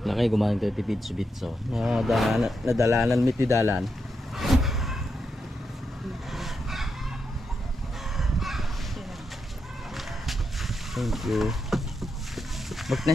Lakay gumaling tayo ti Pitso Pitso. Nadalanan, nadalanan mit ti dalan. Thank you. Bak na.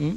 Hmm?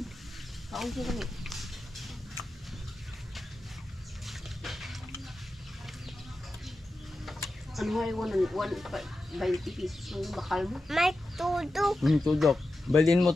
Ano ay one, one, pa- 20 pesos yung bakal mo? May tudo. Hmm, tudok. Balin mo.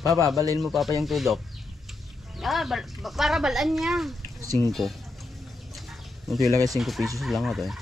Papa, balin mo papa yung tudok. Ah, bal, ba- para balaan niya. 5. Kung ilagay 5 pesos lang ito eh.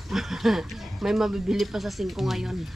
May mabibili pa sa 5 ngayon.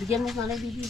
Bigyan mo sana, Bibi.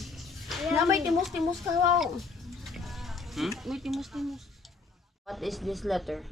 Na may timos-timos ka, wow. Hmm? May timos-timos. What is this letter?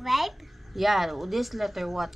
Grape. Yeah, this letter what?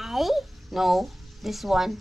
A. No, this one.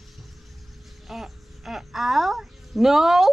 O. No!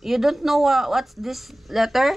You don't know what, what's this letter?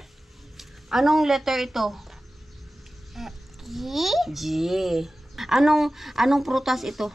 Anong letter ito? G. G. Anong anong prutas ito?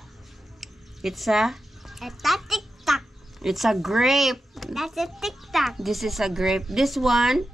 It's a Ito tic-tac. it's a grape. That's a tic-tac. This is a grape. This one,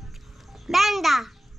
Panda.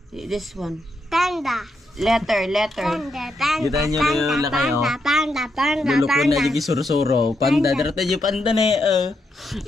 this one. Panda. Letter, letter. Panda. Panda. Kita niyo Panda. yung laki, oh. Panda. Panda. Panda. Lulukon na Panda. yung suro-suro. Panda. Darata yung panda na eh. ah.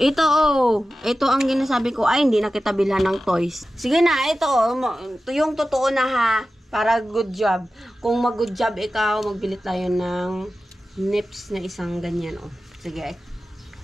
Ito oh, ito ang ginasabi ko ay hindi na kita bilhan ng toys. Sige na, ito oh, mo- ito yung totoo na ha para good job. Kung mag good job ikaw, magbili tayo ng nips na isang ganyan oh. Sige.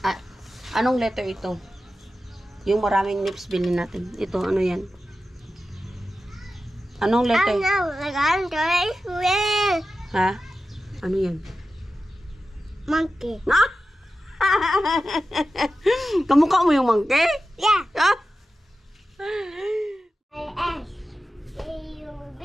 Ah, anong letter ito? Yung maraming nips bilhin natin. Ito ano yan? Anong letter? Ano? Well. Ha? Ano yan? Monkey. Ah! Kamukha mo yung monkey? Yeah. Ah! I S A U B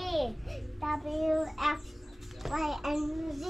W X Y and Z.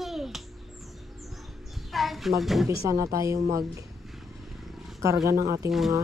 mag-umpisa na tayo mag karga ng ating mga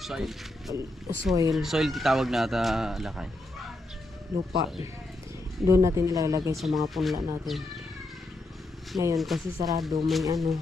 Soil. Soil, Soil titawag na ata lakay. lupa. Doon natin ilalagay sa mga punla natin. Ngayon kasi sarado, may ano,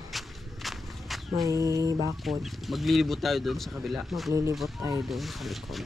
may bakod. Maglilibot tayo doon sa kabila. Maglilibot tayo doon sa likod.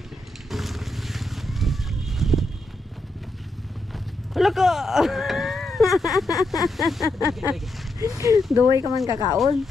Hala ka! Duway ka man kakaon.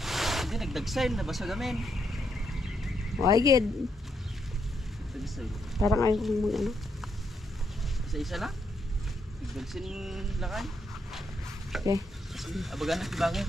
Hindi, nagdagsail. Nabasa gamin. Why gid? Nagdagsail. Parang ayaw kong mag ano. Isa-isa lang. Nagdagsin lakay. Okay. Abagan na tibangin.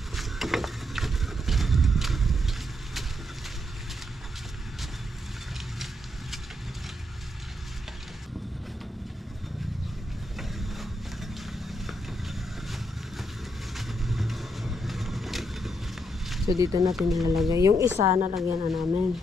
So dito natin nilalagay. Yung isa nalagyan na namin.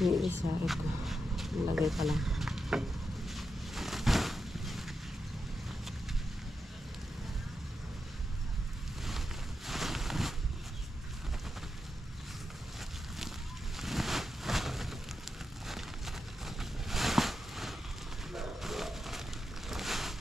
Yung isa ito. Nalagay pa lang.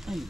Ay.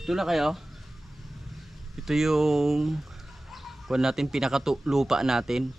Ito na kayo. Ito yung kuan natin pinakalupa natin.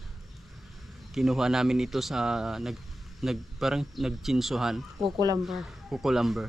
Kinuha namin ito sa nag nag parang nagchinsuhan, Kukulamber. kuko lumber.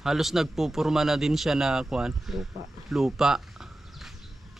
Halos nagpupurma na din siya na kuan Lupa. lupa.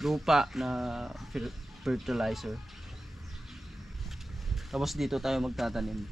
Lupa na fer- fertilizer. Tapos dito tayo magtatanim.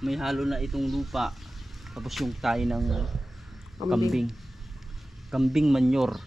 May halo na itong lupa. Tapos yung tayo ng kambing. Kambing manure.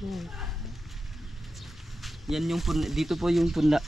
Yan. Yan yung. Dito po yung punla.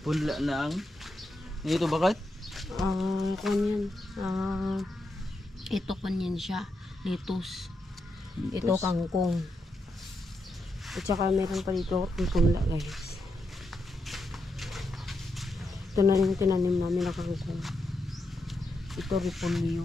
Punla na ang ito bakit? Ah, kung yan. Ah, ito kanyan siya. Lettuce. Ito kangkong. At saka meron pa dito yung punla guys. Ito na yung tinanim namin na kangkong. Ito repolyo.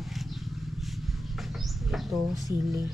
Ito sili.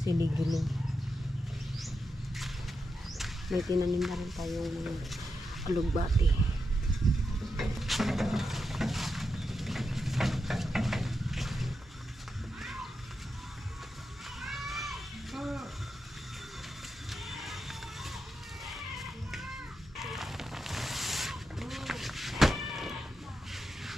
Sili gulong. May tinanim na rin tayong mga alugbati.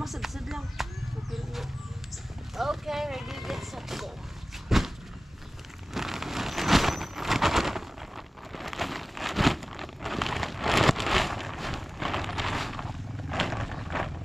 Masadsad lang. Okay lang yun. Okay, ready, get set, go.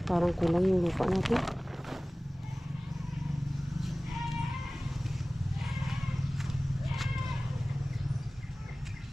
Parang kulang yung lupa natin.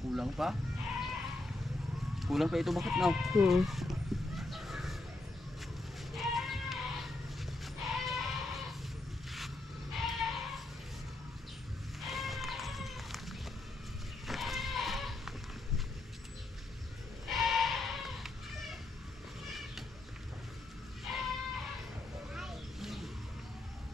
Kulang pa. Kulang pa ito bakit now? Hmm.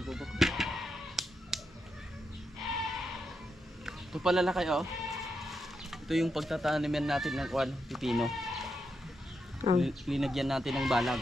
Bakit? Ito pala na kayo. Ito yung pagtataniman natin ng kwan, pipino. Li- Linagyan natin ng balag.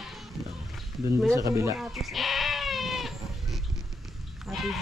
Doon sa kabila. Atis. Atis.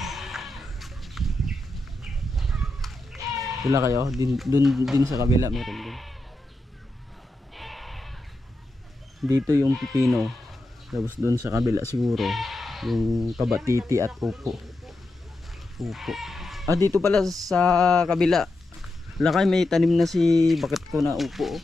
Wala kayo? Din, dun din sa kabila meron din. Dito yung pipino. Tapos dun sa kabila siguro yung kabatiti at upo. Upo. Ah dito pala sa kabila. Lakay may tanim na si bakit ko na upo. oh.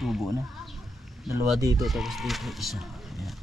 Tubo na. Dalawa dito tapos dito isa. Ayan.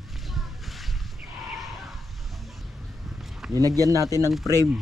Linagyan natin ng frame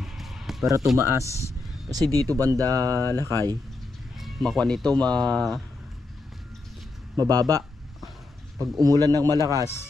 para tumaas. Kasi dito banda lakay, makuha nito ma mababa. Pag umulan ng malakas,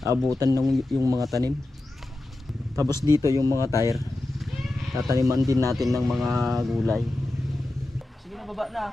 abutan ng yung mga tanim. Tapos dito yung mga tire. Tataniman din natin ng mga gulay. Sige na baba na.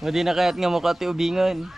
Hindi na kaya't nga mukha ti ubingan.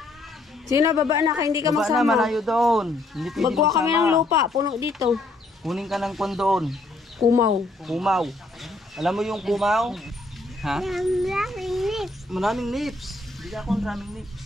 Sino, baba na ka, hindi ka Baba na magsama. malayo doon. Hindi Magkuha kami ng lupa, puno dito. Kunin ka ng kwan doon. Kumaw. Kumaw. Alam mo yung kumaw? Ha? Laughing this. Maraming nips. Hindi ako maraming nips.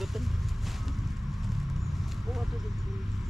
От уже.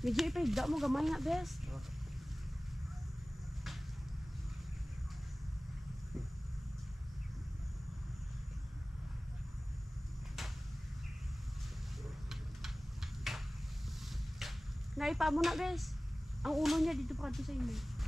Medyo ipagda mo, gamay nga, bes. Naipa mo na, bes. Ang ulo niya dito pa kanto sa inyo.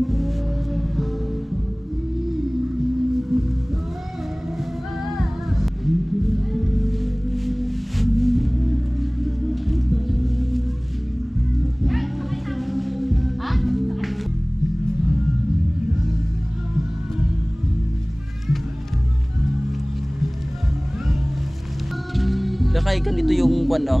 Lakay ganito yung kwan oh.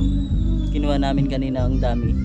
Kinuha namin kanina ang dami.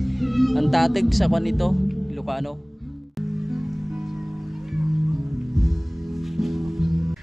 Ang tatig sa kwan ito, Ilocano.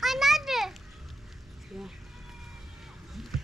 Another. Yeah.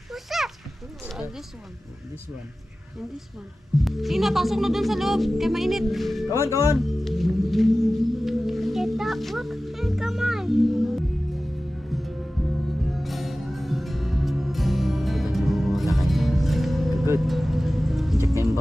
What's that? Oh, this one. This one. And this one. Sige na, pasok na dun sa loob. Kaya mainit.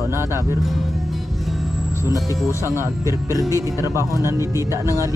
Check na ata, pero sunat ti kusa nga agpirpirdi ti trabaho na ni tita na nga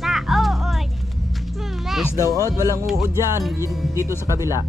that old? Hmm, Yes daw, od, walang uod dyan, dito sa kabila.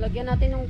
Lagyan natin ng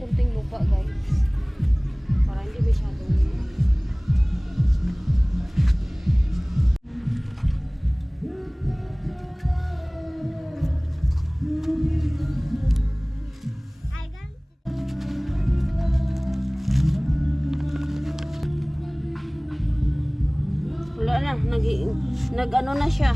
nag ano na siya.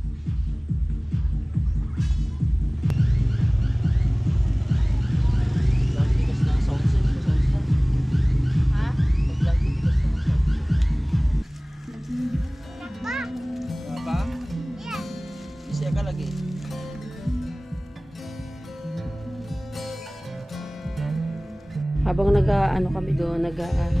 Habang nag ano kami doon, nag ano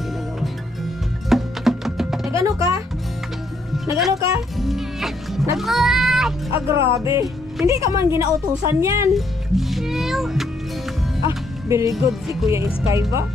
ginagawa? Nagano ka? Nagano ka? Nag Ah, grabe. Hindi ka man ginautusan yan. Ah, very good si Kuya Sky ba?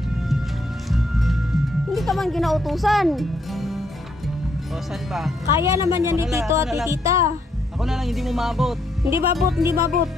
Hindi ka man ginautusan. Saan pa? Kaya naman yan ni Tito at ni. Tita. Ako na lang, hindi mo maabot. Hindi babot. Hindi maabot.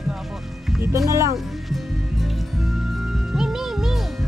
Dito na lang.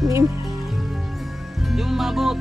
Hindi mo maabot.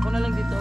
Ako na lang dito.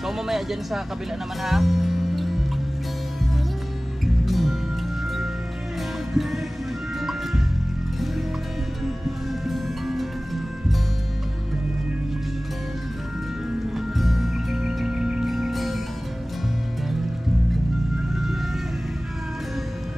Ikaw mamaya dyan sa kabila naman ha.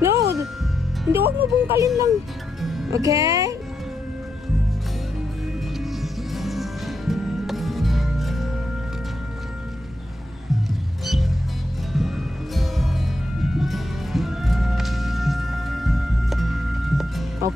No, hindi wag mo bungkalin lang. Okay?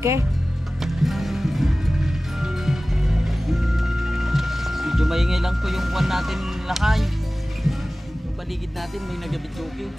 Okay. Medyo maingay lang po yung kwan natin lakay. Yung paligid natin may nagabitsuki.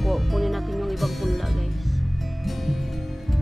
Ku- kunin natin yung ibang punla, guys.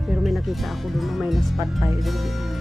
Pero may nakita ako doon, may na-spot tayo doon.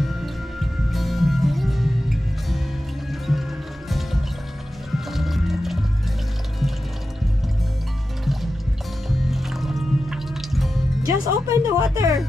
Just open the water!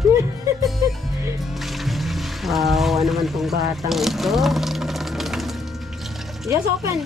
wow, ano naman tong batang ito? Just open!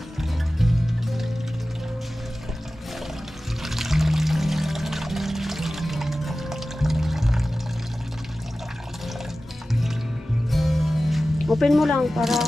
Open mo lang para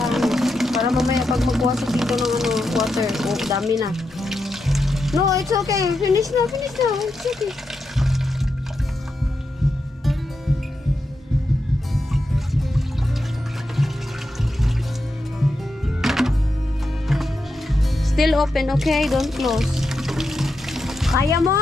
para mamaya pag magwasok dito ng ano, water, oh, dami na. No, it's okay. Finish na, finish na. It's okay. Still open, okay? Don't close. Kaya mo?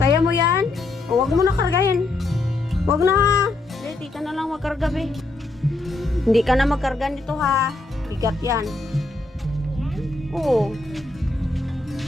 Kaya mo yan? O, wag mo na kargahin. Wag na ha. Hindi, na lang magkarga, be. Hindi ka na magkarga nito ha. Bigat yan. Oo.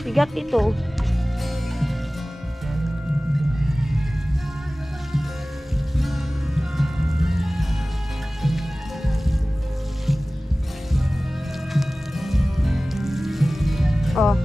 Bigat ito. Oh.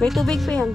May tubig pa yan.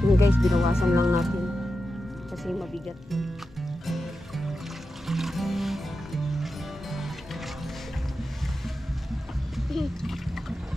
Yun guys, binawasan lang natin. Kasi mabigat.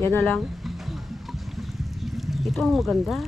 Yan na lang. Ito ang maganda.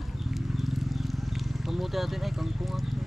Kamuti natin ay kangkong ako.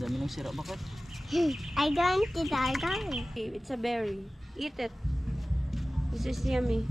Dami ng sira bakit? I don't think I it. It's a berry. Eat it. Is yummy.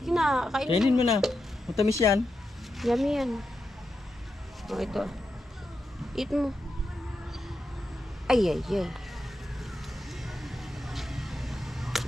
Sige na, kainin. Kainin mo na. Matamis yan. Yummy yan. Oh, ito. Eat mo. Ay, ay, ay.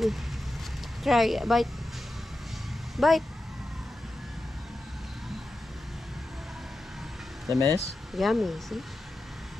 Mm. Try, bite. Bite. Tamis? Yummy, see?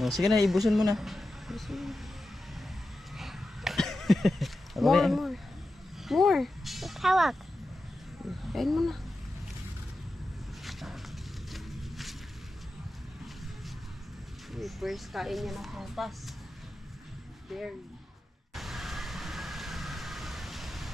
Oh, sige na, ibusin mo na. Ako More, na- more. More. Hawak. Kain mo na. First kain niya ng prutas. Berry.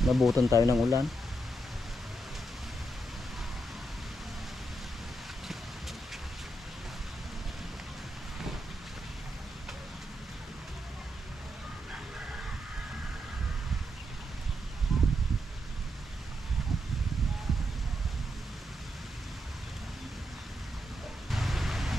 Nabutan tayo ng ulan.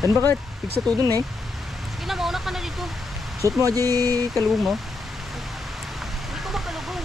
Kan bakit? Tigsa to dun eh. Sige na, mauna ka na dito. Suot mo aja kalubong mo. Hindi ko makalugong.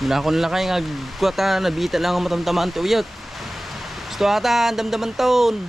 Mula ko nila kayo nga kuwata nabita lang ang matamtamaan to uyag. Gusto ata damdaman taon.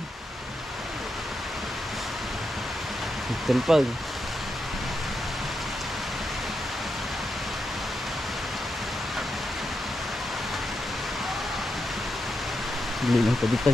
Tulpag. Hindi lang pa dito.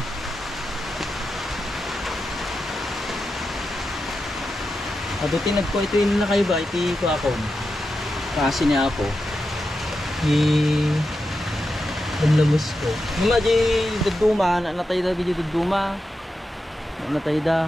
Ado tinag ko ito yun na kayo ba? Iti ko ako. Kasi niya ako. I Lamlamus ko. Mga di duduma, na natay da gidi duduma. Na natay da.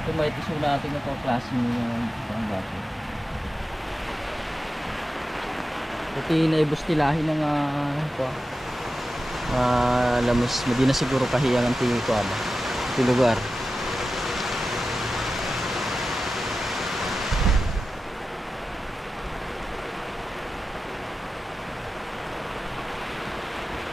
Ito may iso natin na itong klase mo yung pang gato. Ito naibos tilahin ng uh, ito. Uh, lamos, hindi na siguro kahiyang ang tingin ko ama. Ito lugar.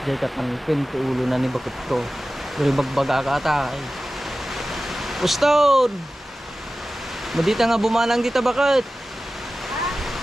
Sige katangpin to ulo na ni bakit to. Pero bagbaga ka ata ay. Puston! Madita nga bumanang dita bakit?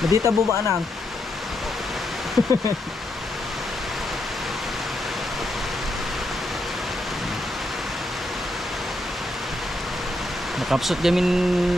Madita bumanang. Nakapsot gamin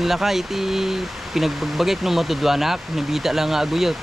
lakay iti pinagbagbagay ng matudwanak, nabita lang nga aguyot.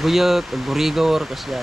Aguyot, agurigor, kasya.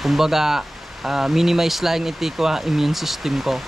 Kumbaga, ah, minimize lang iti ko immune system ko.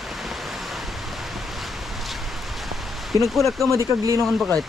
Pinagkulat ka madi kaglinongan bakit?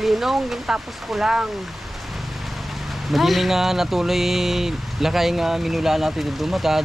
Linong, tapos ko lang. Madimi nga natuloy lakay nga minula natin dito dumata.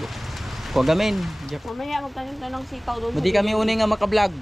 Kuha gamin. Mamaya magtanim tayo ng sitaw doon. Madi kami uni nga makablog.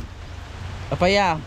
Apaya.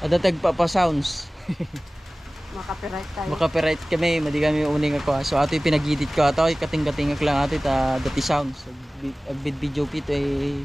Adatag pa pa sounds. Makapiright tayo. Makapiright kami, madi kami uni nga ko. So ato pinagidit ko ato kating-katingak lang ato ta dati sounds. Ag- Agbid video pito ay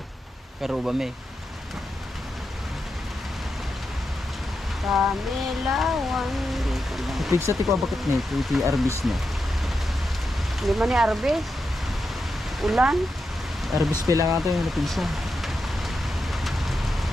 karuba me. Kamilawan. Dito lang. Pigsa ti ko bakit ni iti arbis na. Hindi man ni Arbes. Ulan. Arbis pa lang ato yung napigsa.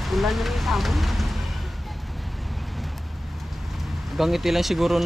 Ulan na rin tamo. Hanggang ito lang siguro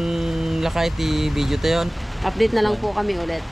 lakay ti video tayon. Update na lang po kami ulit.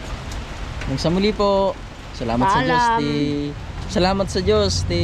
Nagsamuli po. Salamat sa Diyos Paalam. ti Salamat sa Diyos ti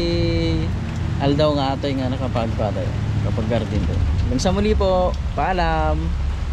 aldaw nga atoy nga nakapagpatay kapag garden to. Nagsamuli po. Paalam.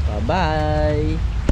Bye-bye.